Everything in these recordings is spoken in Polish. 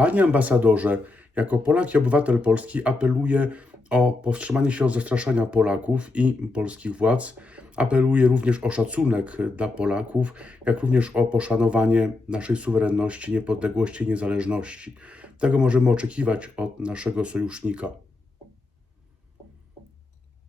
Panie ambasadorze, jako Polak i obywatel Polski apeluję o powstrzymanie się od zastraszania Polaków i polskich władz. Apeluję również o szacunek dla Polaków, jak również o poszanowanie naszej suwerenności, niepodległości i niezależności. Tego możemy oczekiwać od naszego sojusznika.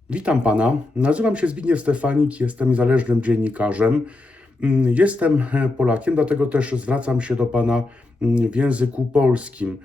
Witam pana. Nazywam się Zbigniew Stefanik, jestem niezależnym dziennikarzem. Mm, Jestem e, Polakiem, dlatego też zwracam się do pana w języku polskim.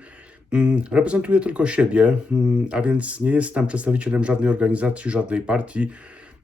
Mm, Reprezentuję tylko siebie, mm, a więc nie jestem przedstawicielem żadnej organizacji, żadnej partii.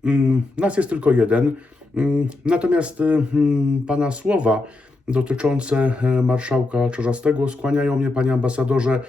Mm, Nas jest tylko jeden. Mm, Natomiast y, mm, pana słowa dotyczące e, marszałka Czarzastego skłaniają mnie, panie ambasadorze,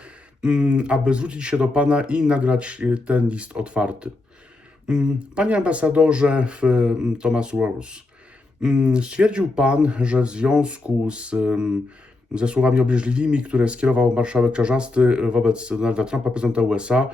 mm, aby zwrócić się do pana i nagrać y, ten list otwarty. Mm, Panie ambasadorze mm, Thomas Rose, mm, stwierdził Pan, że w związku z, mm, ze słowami obrzydliwymi, które skierował marszałek Czarzasty wobec Donalda Trumpa, prezydenta USA,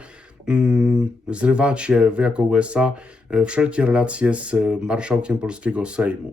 mm, zrywacie Wy jako USA e, wszelkie relacje z marszałkiem polskiego Sejmu.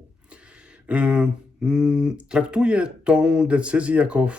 Y, mm, Traktuję tą decyzję jako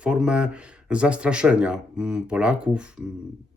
formę zastraszenia mm, Polaków,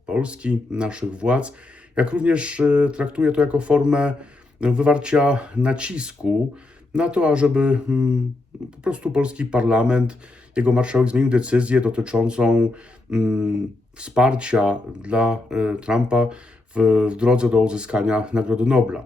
Polski, naszych władz, jak również traktuję to jako formę wywarcia nacisku na to, ażeby mm, po prostu polski parlament, jego marszałek zmienił decyzję dotyczącą mm, wsparcia dla y, Trumpa w, drodze do uzyskania Nagrody Nobla.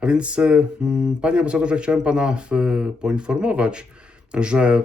A więc, e, mm, panie ambasadorze, chciałem pana poinformować, że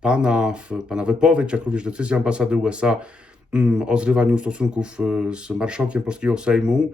pana, pana wypowiedź, jak również decyzja ambasady USA o zrywaniu stosunków e, z marszałkiem polskiego Sejmu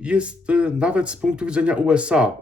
jest e, nawet z punktu widzenia USA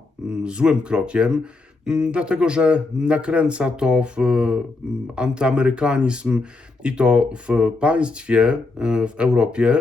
złym krokiem, mm, dlatego że nakręca to w mm, antyamerykanizm i to w państwie, e, w Europie,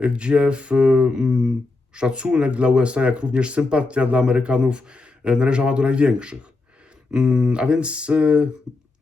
gdzie w mm, szacunek dla USA, jak również sympatia dla Amerykanów e, należała do największych. Mm, A więc e,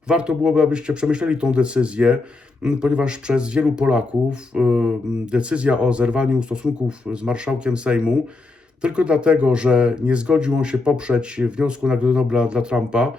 warto byłoby, abyście przemyśleli tą decyzję, ponieważ przez wielu Polaków decyzja o zerwaniu stosunków z marszałkiem Sejmu tylko dlatego, że nie zgodził on się poprzeć wniosku Nagrody Nobla dla Trumpa,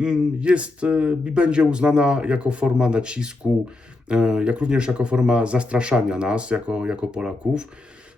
m, jest e, i będzie uznana jako forma nacisku, e, jak również jako forma zastraszania nas, jako, jako Polaków.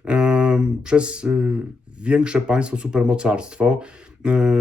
Em, przez y, większe państwo, supermocarstwo,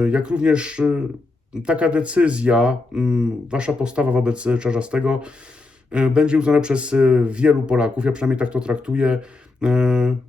y, jak również y, taka decyzja, mm, wasza postawa wobec Czarzastego y, będzie uznana przez y, wielu Polaków, ja przynajmniej tak to traktuję, y,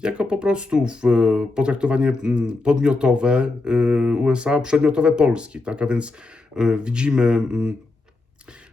jako po prostu w- potraktowanie mm, podmiotowe y, USA, przedmiotowe Polski, tak, a więc y, widzimy, mm,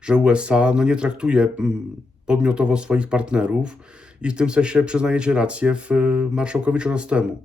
że USA no, nie traktuje mm, podmiotowo swoich partnerów, i w tym sensie przyznajecie rację w y, marszałkowi Czarzastemu.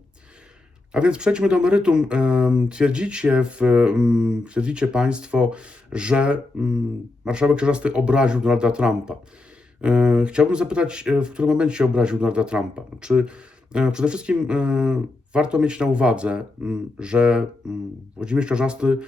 A więc przejdźmy do meritum. Twierdzicie, w, twierdzicie Państwo, że marszałek Czarzasty obraził Donalda Trumpa. E, Chciałbym zapytać, e, w którym momencie obraził Donalda Trumpa? Czy e, przede wszystkim warto mieć na uwadze, że Włodzimierz Czarzasty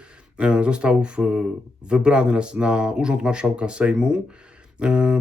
został wybrany na, urząd marszałka Sejmu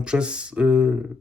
przez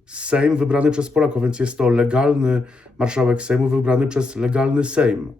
Sejm wybrany przez Polaków, więc jest to legalny marszałek Sejmu wybrany przez legalny Sejm.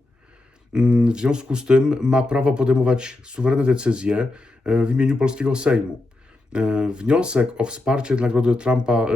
W związku z tym ma prawo podejmować suwerenne decyzje w imieniu polskiego Sejmu. E, Wniosek o wsparcie nagrody Trumpa, e, e,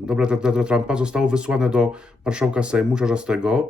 Nobla dla, dla Trumpa został wysłany do marszałka Sejmu Czarzastego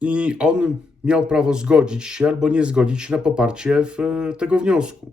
i on miał prawo zgodzić się albo nie zgodzić się na poparcie tego wniosku.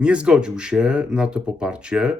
Nie zgodził się na to poparcie,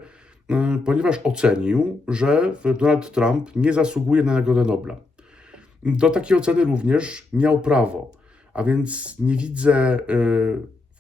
ponieważ ocenił, że Donald Trump nie zasługuje na Nagrodę Nobla. Do takiej oceny również miał prawo, a więc nie widzę,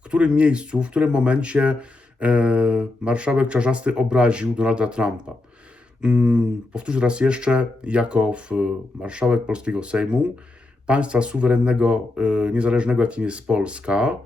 w którym miejscu, w którym momencie marszałek Czarzasty obraził Donalda Trumpa. Mm, Powtórzę raz jeszcze, jako marszałek polskiego Sejmu, państwa suwerennego, e, niezależnego, jakim jest Polska,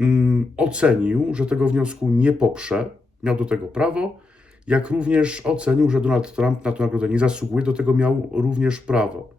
mm, ocenił, że tego wniosku nie poprze, miał do tego prawo, jak również ocenił, że Donald Trump na tę nagrodę nie zasługuje, do tego miał również prawo.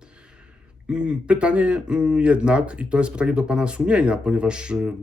Mm, Pytanie mm, jednak, i to jest pytanie do Pana sumienia, ponieważ y,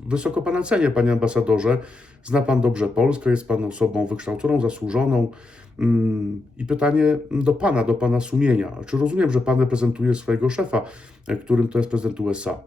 wysoko Pana cenię, Panie Ambasadorze, zna Pan dobrze Polskę, jest Pan osobą wykształconą, zasłużoną. Mm, I pytanie do Pana, do Pana sumienia. Czy rozumiem, że Pan reprezentuje swojego szefa, e, którym to jest prezydent USA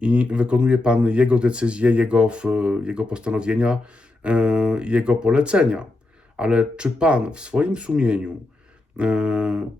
i wykonuje Pan jego decyzje, jego, jego postanowienia, e, jego polecenia? ale czy pan w swoim sumieniu e,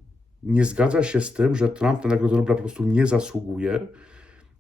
nie zgadza się z tym, że Trump na Nagrodę Nobla po prostu nie zasługuje?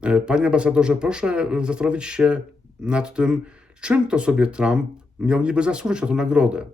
E, Panie ambasadorze, proszę zastanowić się nad tym, czym to sobie Trump miał niby zasłużyć na tę nagrodę.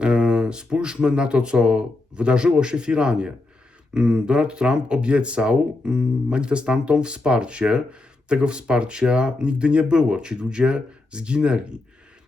E, Spójrzmy na to, co wydarzyło się w Iranie. Mm, Donald Trump obiecał mm, manifestantom wsparcie. Tego wsparcia nigdy nie było. Ci ludzie zginęli.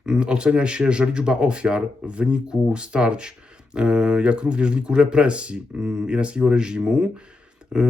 Mm, Ocenia się, że liczba ofiar w wyniku starć, e, jak również w wyniku represji mm, irańskiego reżimu, e,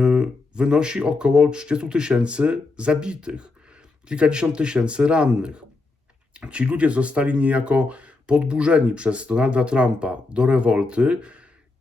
wynosi około 30 tysięcy zabitych, kilkadziesiąt tysięcy rannych. Ci ludzie zostali niejako podburzeni przez Donalda Trumpa do rewolty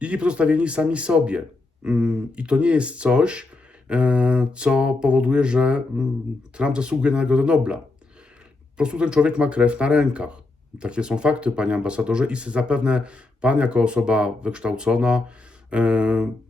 i pozostawieni sami sobie. Mm, I to nie jest coś, e, co powoduje, że mm, Trump zasługuje na Nagrodę Nobla. Po prostu ten człowiek ma krew na rękach. Takie są fakty, panie ambasadorze, i zapewne pan, jako osoba wykształcona, e,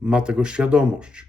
ma tego świadomość.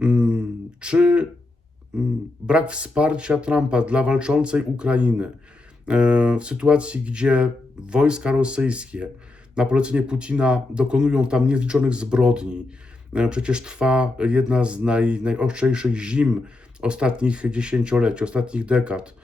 Mm, Czy mm, brak wsparcia Trumpa dla walczącej Ukrainy e, w sytuacji, gdzie wojska rosyjskie na polecenie Putina dokonują tam niezliczonych zbrodni, e, przecież trwa jedna z naj, najostrzejszych zim ostatnich dziesięcioleci, ostatnich dekad.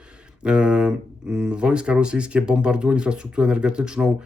Mm, Wojska rosyjskie bombardują infrastrukturę energetyczną,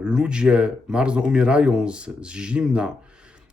ludzie marzną, umierają z, z zimna.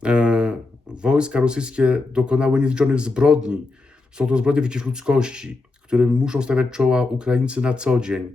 E, Wojska rosyjskie dokonały niezliczonych zbrodni. Są to zbrodnie przeciw ludzkości, którym muszą stawiać czoła Ukraińcy na co dzień.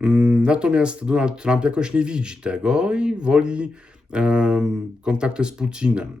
Mm, Natomiast Donald Trump jakoś nie widzi tego i woli kontakty z Putinem.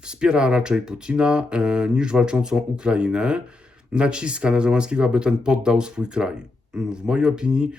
Wspiera raczej Putina e, niż walczącą Ukrainę. Naciska na Zełenskiego, aby ten poddał swój kraj. Mm, W mojej opinii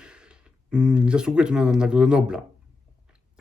nie zasługuje to na na Nagrodę Nobla.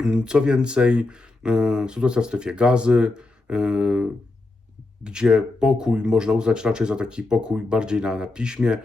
Mm, Co więcej, e, sytuacja w strefie gazy, e, gdzie pokój można uznać raczej za taki pokój bardziej na, na piśmie.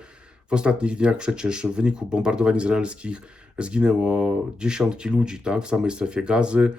W ostatnich dniach przecież w wyniku bombardowań izraelskich zginęło dziesiątki ludzi tak, w samej strefie gazy.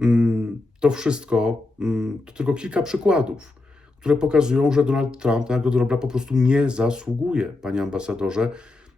Mm, To wszystko mm, to tylko kilka przykładów, które pokazują, że Donald Trump na Nagrodę Nobla po prostu nie zasługuje, panie ambasadorze.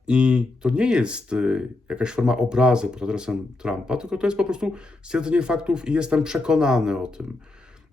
I to nie jest y, jakaś forma obrazy pod adresem Trumpa, tylko to jest po prostu stwierdzenie faktów i jestem przekonany o tym,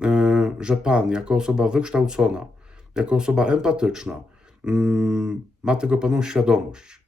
e, że pan, jako osoba wykształcona, jako osoba empatyczna, mm, ma tego pełną świadomość.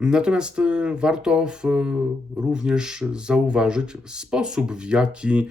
Natomiast y, warto również zauważyć sposób, w jaki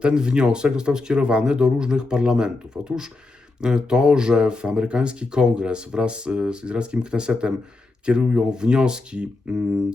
ten wniosek został skierowany do różnych parlamentów. Otóż to, że w amerykański kongres wraz e, z izraelskim Knesetem kierują wnioski mm,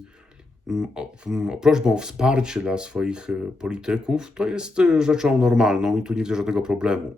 mm, o, mm, o prośbą o wsparcie dla swoich e, polityków, to jest rzeczą normalną i tu nie widzę żadnego problemu.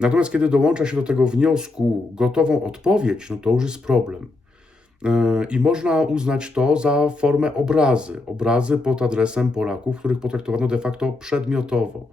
Natomiast kiedy dołącza się do tego wniosku gotową odpowiedź, no to już jest problem. I można uznać to za formę obrazy. Obrazy pod adresem Polaków, których potraktowano de facto przedmiotowo.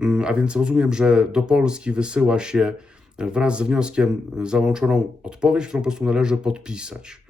Mm, A więc rozumiem, że do Polski wysyła się wraz z wnioskiem załączoną odpowiedź, którą po prostu należy podpisać.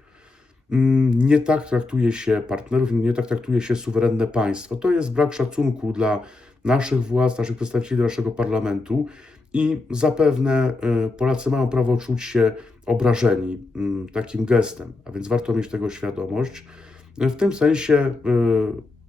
Mm, Nie tak traktuje się partnerów, nie tak traktuje się suwerenne państwo. To jest brak szacunku dla naszych władz, naszych przedstawicieli, naszego parlamentu i zapewne e, Polacy mają prawo czuć się obrażeni mm, takim gestem, a więc warto mieć tego świadomość. W tym sensie e,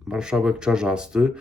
marszałek Czarzasty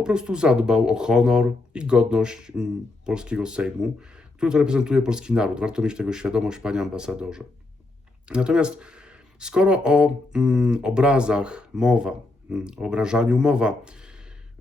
po prostu zadbał o honor i godność mm, polskiego Sejmu, który to reprezentuje polski naród. Warto mieć tego świadomość, panie ambasadorze. Natomiast skoro o mm, obrazach mowa, mm, o obrażaniu mowa,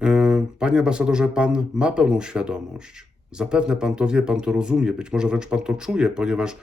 e, panie ambasadorze, pan ma pełną świadomość. Zapewne pan to wie, pan to rozumie, być może wręcz pan to czuje, ponieważ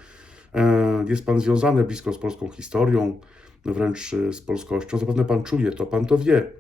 e, jest pan związany blisko z polską historią, wręcz e, z polskością. Zapewne pan czuje to, pan to wie,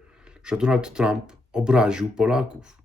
że Donald Trump obraził Polaków,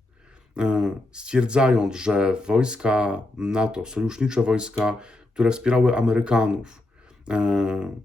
e, stwierdzając, że wojska NATO, sojusznicze wojska, które wspierały Amerykanów, e,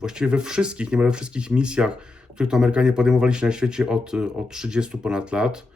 właściwie we wszystkich, niemal we wszystkich misjach, które to Amerykanie podejmowali się na świecie od, od 30 ponad lat,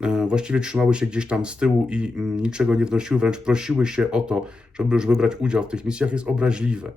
e, właściwie trzymały się gdzieś tam z tyłu i mm, niczego nie wnosiły, wręcz prosiły się o to, żeby już wybrać udział w tych misjach, jest obraźliwe.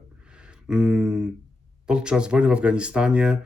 Mm, Podczas wojny w Afganistanie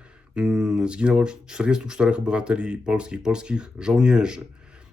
zginęło 44 obywateli polskich, polskich żołnierzy.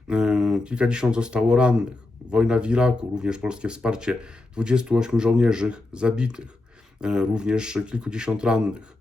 E, Kilkadziesiąt zostało rannych. Wojna w Iraku, również polskie wsparcie, 28 żołnierzy zabitych, e, również kilkudziesiąt rannych.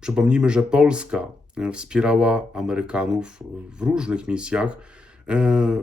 Przypomnijmy, że Polska wspierała Amerykanów w różnych misjach,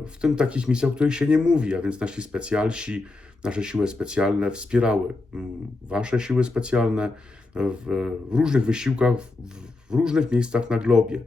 w tym takich misjach, o których się nie mówi, a więc nasi specjalsi, nasze siły specjalne wspierały mm, wasze siły specjalne w różnych wysiłkach, w- w różnych miejscach na globie.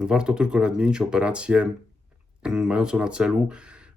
Warto tylko nadmienić operację mm, mającą na celu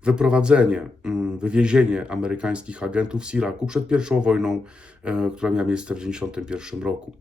wyprowadzenie, mm, wywiezienie amerykańskich agentów z Iraku przed pierwszą wojną, e, która miała miejsce w 1991 roku.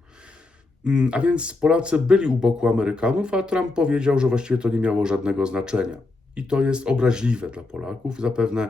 Mm, A więc Polacy byli u boku Amerykanów, a Trump powiedział, że właściwie to nie miało żadnego znaczenia. I to jest obraźliwe dla Polaków. Zapewne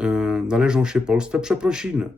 e, należą się Polsce przeprosiny.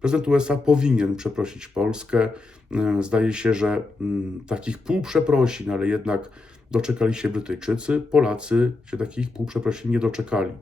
Prezydent USA powinien przeprosić Polskę. E, Zdaje się, że mm, takich półprzeprosin, ale jednak doczekali się Brytyjczycy. Polacy się takich półprzeprosin nie doczekali.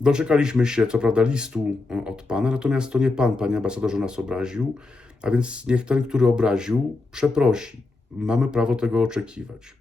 Doczekaliśmy się, co prawda, listu e, od pana, natomiast to nie pan, panie ambasadorze, nas obraził, a więc niech ten, który obraził, przeprosi. Mamy prawo tego oczekiwać.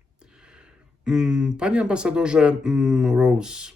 Mm, Panie ambasadorze mm, Rose,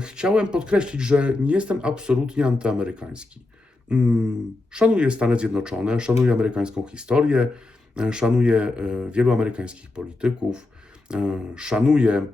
chciałem podkreślić, że nie jestem absolutnie antyamerykański. Mm, Szanuję Stany Zjednoczone, szanuję amerykańską historię, e, szanuję e, wielu amerykańskich polityków, e, szanuję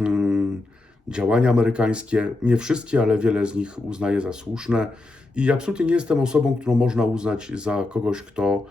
mm, działania amerykańskie. Nie wszystkie, ale wiele z nich uznaję za słuszne. I absolutnie nie jestem osobą, którą można uznać za kogoś, kto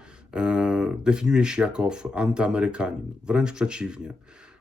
definiuje się jako antyamerykanin. Wręcz przeciwnie.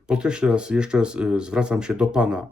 Podkreślę raz jeszcze, zwracam się do pana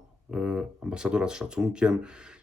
ambasadora z szacunkiem,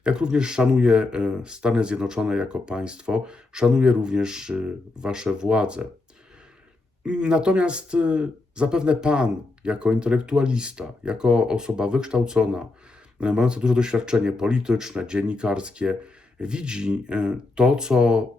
jak również szanuję e, Stany Zjednoczone jako państwo, szanuję również e, wasze władze. Natomiast y, zapewne Pan, jako intelektualista, jako osoba wykształcona, y, mająca duże doświadczenie polityczne, dziennikarskie, widzi to, co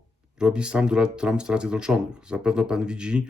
robi sam Donald Trump w Stanach Zjednoczonych. Zapewne Pan widzi,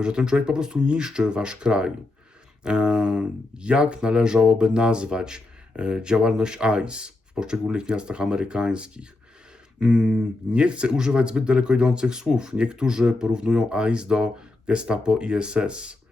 że ten człowiek po prostu niszczy Wasz kraj. Jak należałoby nazwać działalność ICE poszczególnych miastach amerykańskich? Mm, Nie chcę używać zbyt daleko idących słów. Niektórzy porównują ICE do Gestapo i SS.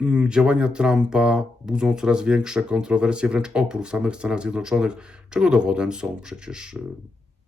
Mm, Działania Trumpa budzą coraz większe kontrowersje, wręcz opór w samych Stanach Zjednoczonych, czego dowodem są przecież y,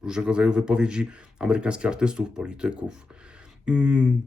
różnego rodzaju wypowiedzi amerykańskich artystów, polityków. Mm,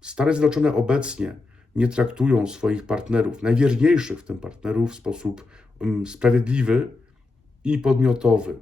Stany Zjednoczone obecnie nie traktują swoich partnerów, najwierniejszych w tym partnerów, w sposób sprawiedliwy i podmiotowy.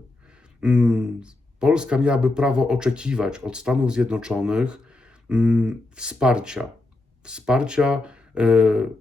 Mm, Polska miałaby prawo oczekiwać od Stanów Zjednoczonych mm, wsparcia, wsparcia e,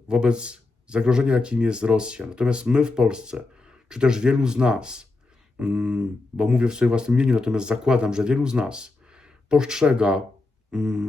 wobec zagrożenia, jakim jest Rosja. Natomiast my w Polsce, czy też wielu z nas, mm, bo mówię w swoim własnym imieniu, natomiast zakładam, że wielu z nas postrzega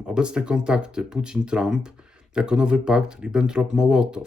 obecne kontakty Putin-Trump jako nowy pakt Ribbentrop-Mołotow.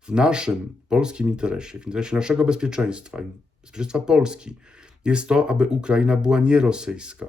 W naszym polskim interesie, w interesie naszego bezpieczeństwa bezpieczeństwa Polski jest to, aby Ukraina była nierosyjska.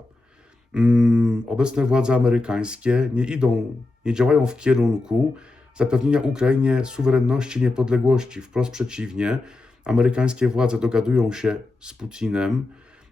Mm, Obecne władze amerykańskie nie idą, nie działają w kierunku zapewnienia Ukrainie suwerenności, niepodległości. Wprost przeciwnie, amerykańskie władze dogadują się z Putinem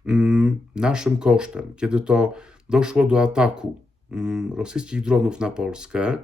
mm, naszym kosztem. Kiedy to doszło do ataku mm, rosyjskich dronów na Polskę,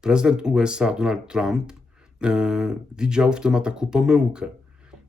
prezydent USA Donald Trump e, widział w tym ataku pomyłkę.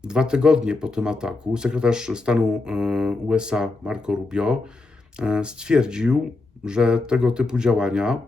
Dwa tygodnie po tym ataku sekretarz stanu e, USA Marco Rubio e, stwierdził, że tego typu działania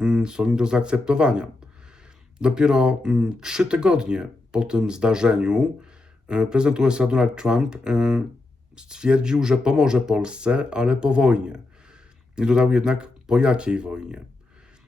mm, są nie do zaakceptowania. Dopiero mm, trzy tygodnie po tym zdarzeniu e, prezydent USA Donald Trump stwierdził, że pomoże Polsce, ale po wojnie. Nie dodał jednak po jakiej wojnie.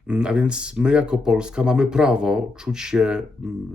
Mm, A więc my, jako Polska, mamy prawo czuć się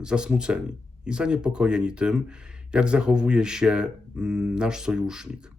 zasmuceni i zaniepokojeni tym, jak zachowuje się mm, nasz sojusznik.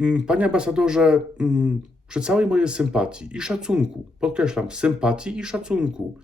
Mm, Panie ambasadorze, mm, przy całej mojej sympatii i szacunku, podkreślam, sympatii i szacunku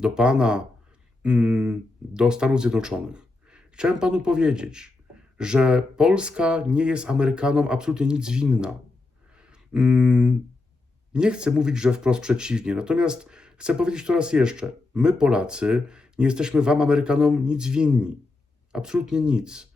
do Pana, do Stanów Zjednoczonych, chciałem Panu powiedzieć, że Polska nie jest Amerykanom absolutnie nic winna. Nie chcę mówić, że wprost przeciwnie, natomiast chcę powiedzieć to raz jeszcze. My, Polacy, nie jesteśmy Wam, Amerykanom, nic winni. Absolutnie nic.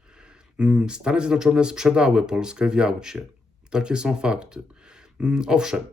Mm, Stany Zjednoczone sprzedały Polskę w Jałcie. Takie są fakty. Mm, Owszem,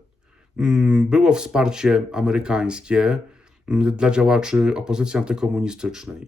mm, było wsparcie amerykańskie dla działaczy opozycji antykomunistycznej.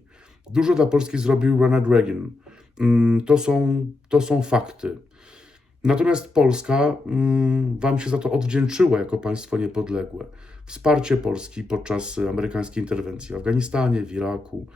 Dużo dla Polski zrobił Ronald Reagan. To są, to są fakty. Natomiast Polska Wam się za to odwdzięczyła jako państwo niepodległe. Wsparcie Polski podczas amerykańskiej interwencji w Afganistanie, w Iraku,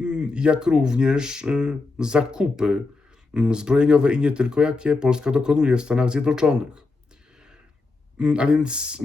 mm, jak również y, zakupy mm, zbrojeniowe i nie tylko, jakie Polska dokonuje w Stanach Zjednoczonych. Mm, A więc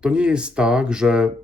to nie jest tak, że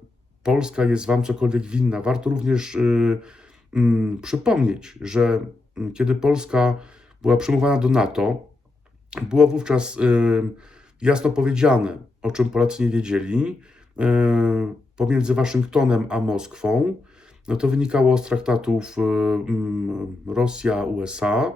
Polska jest Wam cokolwiek winna. Warto również y, przypomnieć, że kiedy Polska była przyjmowana do NATO, było wówczas y, jasno powiedziane, o czym Polacy nie wiedzieli, pomiędzy Waszyngtonem a Moskwą. No to wynikało z traktatów y, mm, Rosja-USA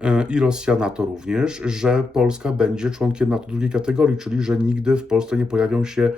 y, i Rosja-NATO również, że Polska będzie członkiem NATO drugiej kategorii, czyli że nigdy w Polsce nie pojawią się y,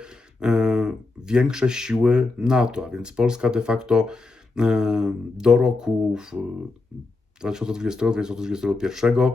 większe siły NATO, a więc Polska de facto y, do roku w 2020-2021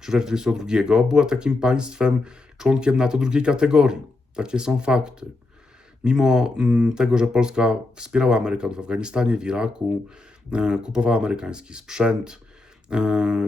czy wręcz 2022 była takim państwem członkiem NATO drugiej kategorii. Takie są fakty. Mimo mm, tego, że Polska wspierała Amerykanów w Afganistanie, w Iraku, e, kupowała amerykański sprzęt, e,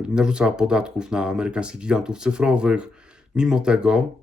narzucała podatków na amerykańskich gigantów cyfrowych, mimo tego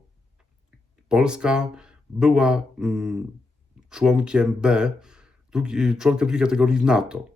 Polska była mm, członkiem B, członkiem drugiej kategorii NATO.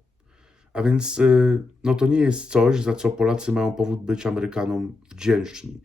A więc y, no to nie jest coś, za co Polacy mają powód być Amerykanom wdzięczni.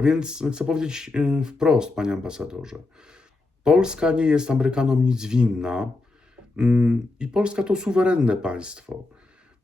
A więc chcę powiedzieć y, wprost, panie ambasadorze, Polska nie jest Amerykanom nic winna mm, i Polska to suwerenne państwo.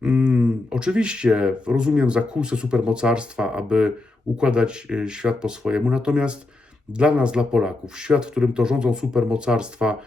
Mm, Oczywiście rozumiem zakusy supermocarstwa, aby układać y, świat po swojemu, natomiast dla nas, dla Polaków, świat, w którym to rządzą supermocarstwa,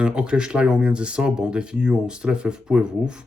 y, określają między sobą, definiują strefy wpływów,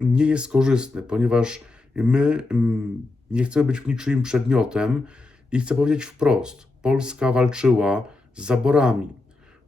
nie jest korzystny, ponieważ my nie chcemy być niczyim przedmiotem i chcę powiedzieć wprost, Polska walczyła z zaborami.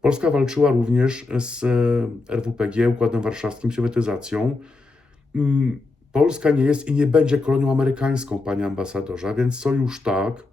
Polska walczyła również z e, RWPG, Układem Warszawskim, sowietyzacją. Mm, Polska nie jest i nie będzie kolonią amerykańską, panie ambasadorze, a więc sojusz tak,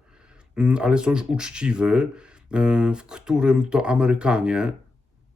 mm, ale sojusz uczciwy, e, w którym to Amerykanie,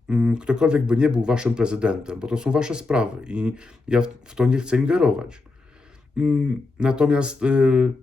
mm, ktokolwiek by nie był waszym prezydentem, bo to są wasze sprawy i ja w to nie chcę ingerować. Mm, Natomiast y,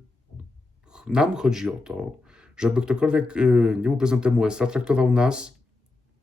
nam chodzi o to, żeby ktokolwiek y, nie był prezydentem USA, traktował nas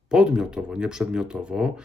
podmiotowo, nie przedmiotowo.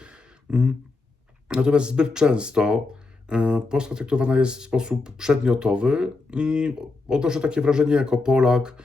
Mm, Natomiast zbyt często y, Polska traktowana jest w sposób przedmiotowy i odnoszę takie wrażenie jako Polak,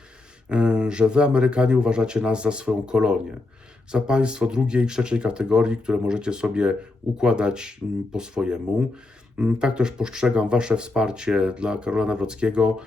że wy, Amerykanie, uważacie nas za swoją kolonię, za państwo drugiej, trzeciej kategorii, które możecie sobie układać mm, po swojemu. Mm, Tak też postrzegam wasze wsparcie dla Karola Nawrockiego,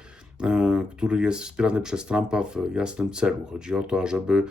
e, który jest wspierany przez Trumpa w jasnym celu. Chodzi o to, ażeby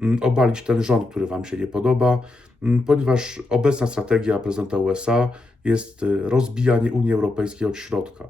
mm, obalić ten rząd, który wam się nie podoba, mm, ponieważ obecna strategia prezydenta USA jest y, rozbijanie Unii Europejskiej od środka.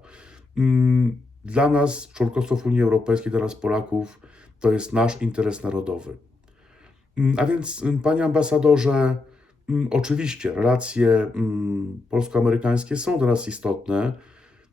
Dla nas członkostwo w Unii Europejskiej, dla nas Polaków, to jest nasz interes narodowy. A więc, panie ambasadorze, oczywiście relacje mm, polsko-amerykańskie są dla nas istotne,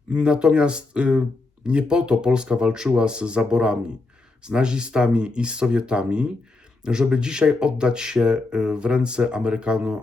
natomiast y, nie po to Polska walczyła z zaborami, z nazistami i z Sowietami, żeby dzisiaj oddać się y, w ręce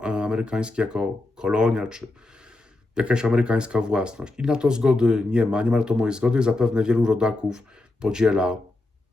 amerykańskie jako kolonia czy jakaś amerykańska własność. I na to zgody nie ma, nie ma na to mojej zgody. Zapewne wielu rodaków podziela,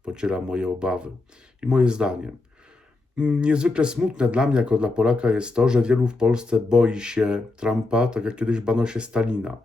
podziela moje obawy i moje zdanie. Niezwykle smutne dla mnie, jako dla Polaka, jest to, że wielu w Polsce boi się Trumpa, tak jak kiedyś bano się Stalina.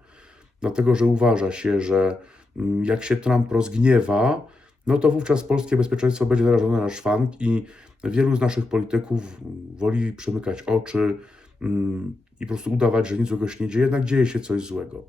Dlatego, że uważa się, że mm, jak się Trump rozgniewa, no to wówczas polskie bezpieczeństwo będzie narażone na szwank i wielu z naszych polityków woli przymykać oczy mm, i po prostu udawać, że nic złego się nie dzieje, jednak dzieje się coś złego.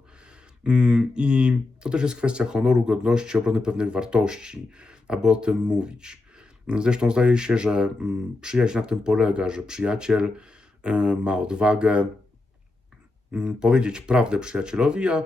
Mm, I to też jest kwestia honoru, godności, obrony pewnych wartości, aby o tym mówić. Zresztą zdaje się, że mm, przyjaźń na tym polega, że przyjaciel e, ma odwagę mm, powiedzieć prawdę przyjacielowi, a e,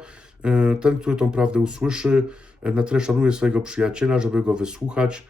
ten, który tą prawdę usłyszy, e, na tyle szanuje swojego przyjaciela, żeby go wysłuchać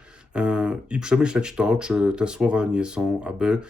i przemyśleć to, czy te słowa nie są aby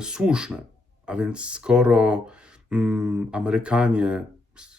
słuszne. A więc skoro mm, Amerykanie,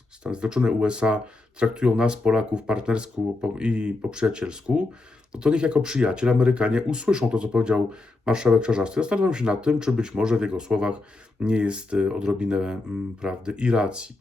Stany Zjednoczone, USA traktują nas, Polaków, partnersku i po przyjacielsku, no to niech jako przyjaciel Amerykanie usłyszą to, co powiedział marszałek Czarzasty. Zastanawiam się nad tym, czy być może w jego słowach nie jest y, odrobinę mm, prawdy i racji.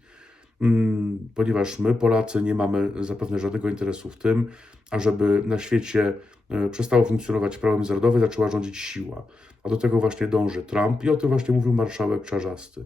Mm, Ponieważ my, Polacy, nie mamy zapewne żadnego interesu w tym, ażeby na świecie e, przestało funkcjonować prawo międzynarodowe, zaczęła rządzić siła. A do tego właśnie dąży Trump i o tym właśnie mówił marszałek Czarzasty.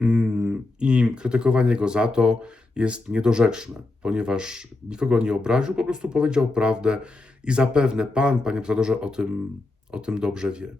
Mm, I krytykowanie go za to jest niedorzeczne, ponieważ nikogo nie obraził, po prostu powiedział prawdę i zapewne pan, panie ambasadorze, o tym, o tym dobrze wie.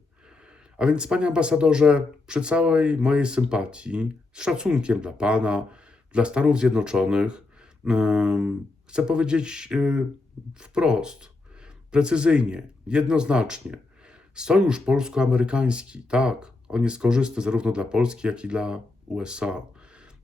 A więc, panie ambasadorze, przy całej mojej sympatii, z szacunkiem dla pana, dla Stanów Zjednoczonych, chcę powiedzieć y, wprost, precyzyjnie, jednoznacznie. Sojusz polsko-amerykański, tak, on jest korzystny zarówno dla Polski, jak i dla USA.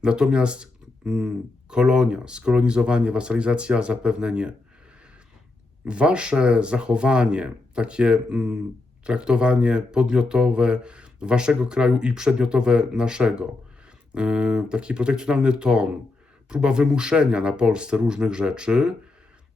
Natomiast mm, kolonia, skolonizowanie, wasalizacja zapewne nie. Wasze zachowanie, takie mm, traktowanie podmiotowe waszego kraju i przedmiotowe naszego, yy, taki protekcjonalny ton, próba wymuszenia na Polsce różnych rzeczy,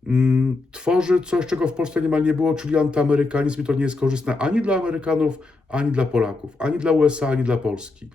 mm, tworzy coś, czego w Polsce niemal nie było, czyli antyamerykanizm i to nie jest korzystne ani dla Amerykanów, ani dla Polaków, ani dla USA, ani dla Polski.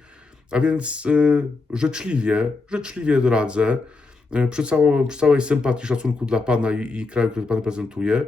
A więc y, życzliwie, życzliwie radzę, y, przy, cało, przy całej sympatii, szacunku dla Pana i, i kraju, który Pan reprezentuje,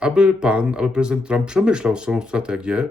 aby Pan, aby prezydent Trump przemyślał swoją strategię,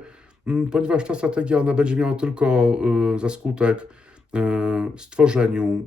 ponieważ ta strategia ona będzie miała tylko y, za skutek stworzeniu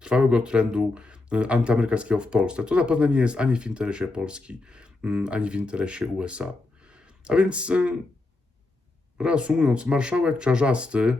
trwałego trendu antyamerykańskiego w Polsce. To zapewne nie jest ani w interesie Polski, ani w interesie USA. A więc reasumując, marszałek Czarzasty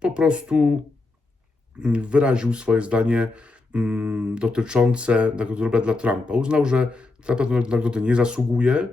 po prostu mm, wyraził swoje zdanie mm, dotyczące Nagrody Nobla dla Trumpa. Uznał, że Trump na nagrodę nie zasługuje.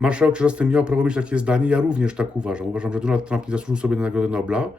Marszałek Czarzasty miał prawo mieć takie zdanie, ja również tak uważam. Uważam, że Donald Trump nie zasłużył sobie na Nagrodę Nobla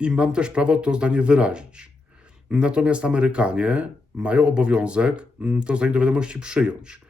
i mam też prawo to zdanie wyrazić. Natomiast Amerykanie mają obowiązek mm, to zdanie do wiadomości przyjąć.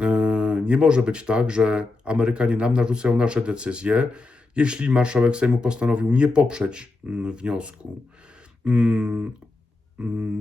E, Nie może być tak, że Amerykanie nam narzucają nasze decyzje, jeśli marszałek Sejmu postanowił nie poprzeć mm, wniosku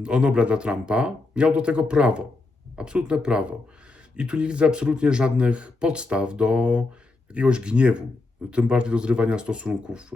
o Nobla dla Trumpa, miał do tego prawo, absolutne prawo. I tu nie widzę absolutnie żadnych podstaw do jakiegoś gniewu, tym bardziej do zrywania stosunków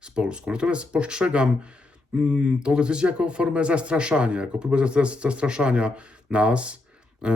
z Polską. Natomiast postrzegam tą decyzję jako formę zastraszania, jako próbę zas- zastraszania nas, yy,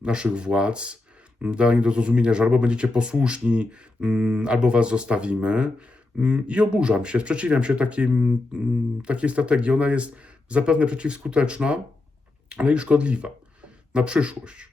naszych władz, danie do zrozumienia, że albo będziecie posłuszni, mm, albo was zostawimy. Mm, I oburzam się, sprzeciwiam się takim, mm, takiej strategii. Ona jest zapewne przeciwskuteczna, ale i szkodliwa na przyszłość.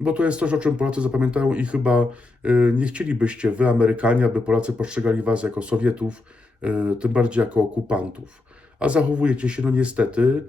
Bo to jest coś, o czym Polacy zapamiętają i chyba y, nie chcielibyście wy, Amerykanie, aby Polacy postrzegali was jako Sowietów, y, tym bardziej jako okupantów. A zachowujecie się, no niestety,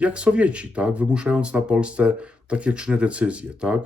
jak Sowieci, tak? Wymuszając na Polsce takie czyny decyzje, tak?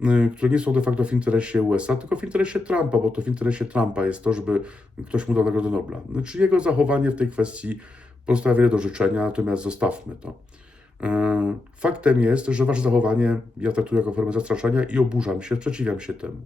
Y, które nie są de facto w interesie USA, tylko w interesie Trumpa, bo to w interesie Trumpa jest to, żeby ktoś mu dał Nagrodę Nobla. Znaczy jego zachowanie w tej kwestii pozostawia wiele do życzenia, natomiast zostawmy to. E, Faktem jest, że wasze zachowanie ja traktuję jako formę zastraszania i oburzam się, sprzeciwiam się temu.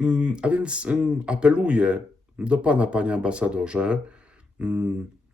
Mm, A więc mm, apeluję do pana, panie ambasadorze,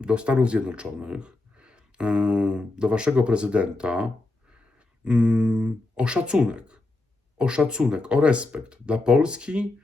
do Stanów Zjednoczonych, do waszego prezydenta o szacunek, o szacunek, o respekt dla Polski,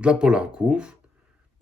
dla Polaków,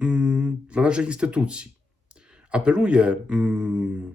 mm, dla naszych instytucji. Apeluję mm,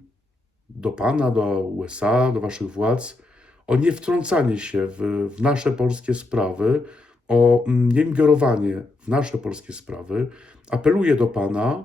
do Pana, do USA, do Waszych władz o niewtrącanie się w, w nasze polskie sprawy, o mm, nieingerowanie w nasze polskie sprawy. Apeluję do Pana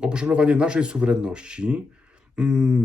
o poszanowanie naszej suwerenności,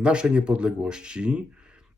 naszej niepodległości.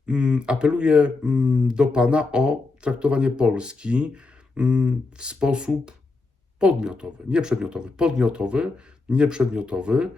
Mm, Apeluję mm, do Pana o traktowanie Polski mm, w sposób podmiotowy, nie przedmiotowy, podmiotowy, nie przedmiotowy.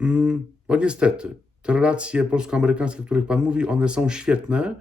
Mm, Bo niestety, te relacje polsko-amerykańskie, o których Pan mówi, one są świetne,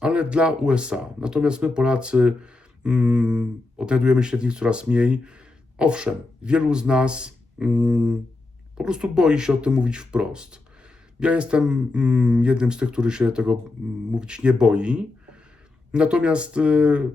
ale dla USA. Natomiast my, Polacy, odnajdujemy się w nich coraz mniej. Owszem, wielu z nas po prostu boi się o tym mówić wprost. Ja jestem mm, jednym z tych, który się tego mm, mówić nie boi. Natomiast y,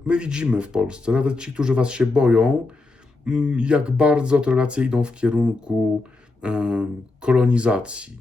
my widzimy w Polsce, nawet ci, którzy was się boją, mm, jak bardzo te relacje idą w kierunku em, kolonizacji,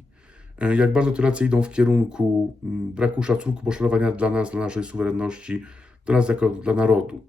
e, jak bardzo te relacje idą w kierunku braku szacunku, poszanowania dla nas, dla naszej suwerenności, dla nas jako dla narodu.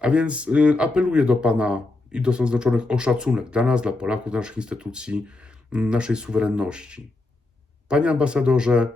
A więc y, apeluję do Pana i do Stanów Zjednoczonych o szacunek dla nas, dla Polaków, dla naszych instytucji, naszej suwerenności. Panie ambasadorze,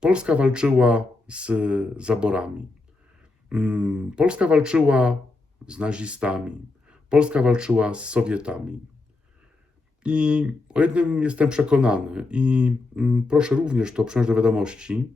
Polska walczyła z zaborami. Mm, Polska walczyła z nazistami, Polska walczyła z Sowietami. I o jednym jestem przekonany, i mm, proszę również to przyjąć do wiadomości: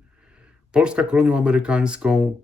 Polska kolonią amerykańską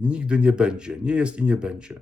nigdy nie będzie, nie jest i nie będzie.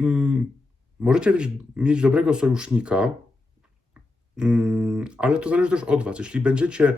Mm, Możecie mieć, dobrego sojusznika, ale to zależy też od Was. Jeśli będziecie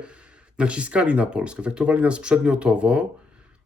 naciskali na Polskę, traktowali nas przedmiotowo,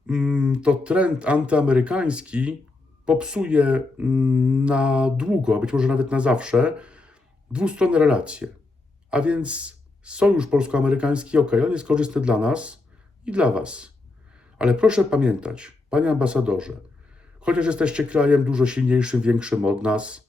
mm, to trend antyamerykański popsuje mm, na długo, a być może nawet na zawsze, dwustronne relacje. A więc sojusz polsko-amerykański, ok, on jest korzystny dla nas i dla Was. Ale proszę pamiętać, panie ambasadorze, chociaż jesteście krajem dużo silniejszym, większym od nas,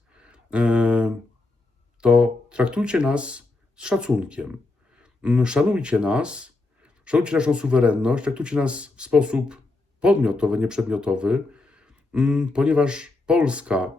e, to traktujcie nas z szacunkiem. Mm, Szanujcie nas, szanujcie naszą suwerenność, traktujcie nas w sposób podmiotowy, nieprzedmiotowy, mm, ponieważ Polska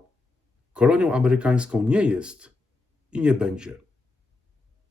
kolonią amerykańską nie jest i nie będzie.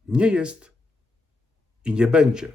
Nie jest i nie będzie.